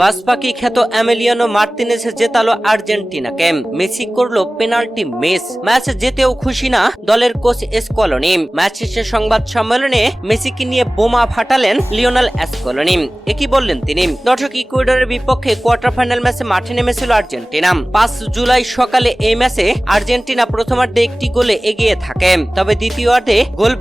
বাসপাকি খ্যাত অ্যামেলিয়ানো মার্তিনেস জেতালো আর্জেন্টিনাকে। মেসি করল পেনাল্টি মিস। ম্যাচ জিতেও খুশি না দলের কোচ এসকলনি। ম্যাচ শেষে সংবাদ সম্মেলনে মেসিকে নিয়ে বোমা ফাটালেন লিওনাল এসকলনি। একই বললেন তিনি? দর্শক, ইকুয়েডরের বিপক্ষে কোয়ার্টার ফাইনাল ম্যাচে মাঠে নেমেছিল আর্জেন্টিনা। পাঁচ জুলাই সকালে এই ম্যাচে আর্জেন্টিনা প্রথমার্ধে একটি গোলে এগিয়ে থাকে। তবে দ্বিতীয়ার্ধে গোল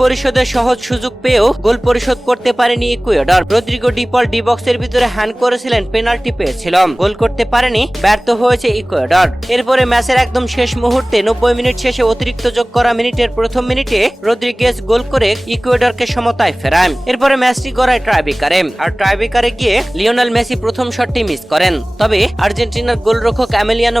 পরিশোধের সহজ সুযোগ পেয়েও গোল পরিশোধ করতে পারেনি ইকুয়েডর। রদ্রিগো ডিপল ডি বক্সের ভিতরে হ্যান্ড করেছিলেন পেনাল্টি পেয়েছিল গোল করতে পারেনি, ব্যর্থ হয়েছে ইকুয়েডর। এরপরে ম্যাচের একদম শেষ মুহূর্তে নব্বই মিনিট শেষে অতিরিক্ত যোগ করা মিনিটের প্রথম মিনিটে রদ্রিগেজ গোল করে ইকুয়েডরকে সমতায় ফেরায় এরপরে ম্যাচটি গড়ায় ট্রাইবেকারে। আর ট্রাইবেকারে গিয়ে লিওনাল মেসি প্রথম শটটি মিস করেন। তবে আর্জেন্টিনার গোলরক্ষক অ্যামেলিয়ানো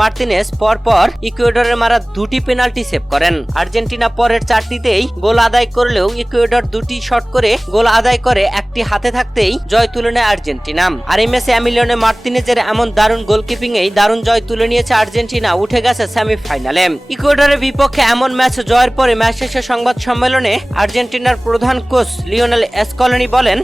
মার্তিনেস পর পর ইকুয়েডরের মারা দুটি পেনাল্টি সেভ করেন। আর্জেন্টিনা পরের চারটিতেই গোল আদায় করলেও ইকুয়েডর দুটি শট করে গোল আদায় করে একটি হাতে থাকতেই জয় তুলে নেয় আর্জেন্টিনা। আর এই ম্যাচে অ্যামিলিয়নে মার্তিনেজের এমন দারুণ গোলকিপিং এই দারুণ জয় তুলে নিয়েছে আর্জেন্টিনা। উঠে গেছে সেমিফাইনালে। ইকুয়েডরের বিপক্ষে এমন ম্যাচ জয়ের পরে ম্যাচ শেষে সংবাদ সম্মেলনে আর্জেন্টিনার প্রধান কোচ লিওনেল এসকলনি বলেন,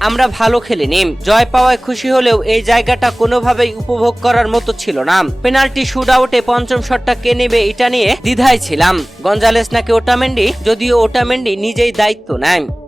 আমরা ভালো খেলিনি। জয় পাওয়ায় খুশি হলেও এই জায়গাটা কোনোভাবেই উপভোগ করার মতো ছিল না। পেনাল্টি শুট আউটে পঞ্চম শটটা কে নেবে এটা নিয়ে দ্বিধায় ছিলাম। গঞ্জালেস নাকি ওটামেন্ডি? যদিও ওটামেন্ডি নিজেই দায়িত্ব নেয়।